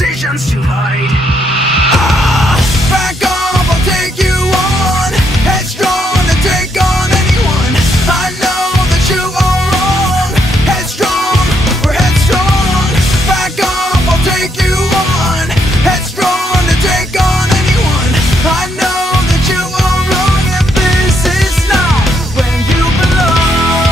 decisions to hide.